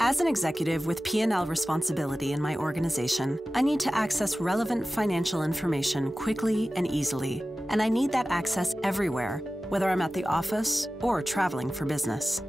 As an executive with P&L responsibility in my organization, I need to access relevant financial information quickly and easily, and I need that access everywhere, whether I'm at the office or traveling for business.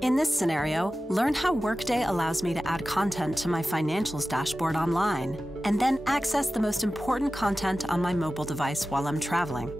In this scenario, learn how Workday allows me to add content to my financials dashboard online, and then access the most important content on my mobile device while I'm traveling.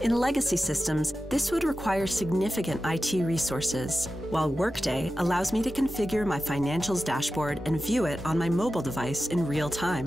In legacy systems, this would require significant IT resources, while Workday allows me to configure my financials dashboard and view it on my mobile device in real time.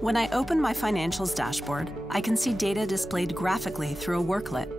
When I open my financials dashboard, I can see data displayed graphically through a worklet.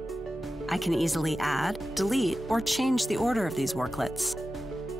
I can easily add, delete, or change the order of these worklets.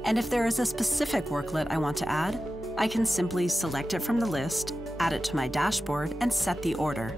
And if there is a specific worklet I want to add, I can simply select it from the list, add it to my dashboard, and set the order.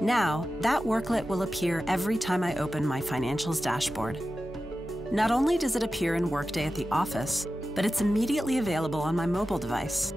Now, that worklet will appear every time I open my financials dashboard. Not only does it appear in Workday at the office, but it's immediately available on my mobile device.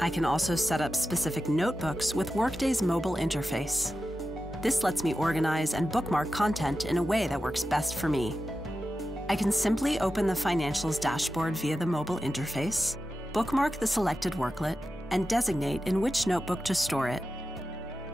I can also set up specific notebooks with Workday's mobile interface. This lets me organize and bookmark content in a way that works best for me. I can simply open the financials dashboard via the mobile interface, bookmark the selected worklet, and designate in which notebook to store it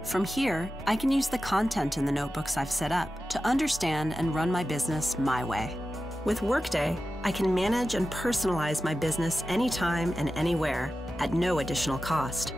from here, I can use the content in the notebooks I've set up to understand and run my business my way. With Workday, I can manage and personalize my business anytime and anywhere at no additional cost.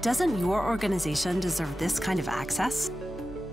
Doesn't your organization deserve this kind of access?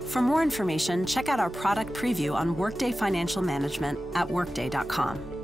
For more information, check out our product preview on Workday Financial Management at workday.com.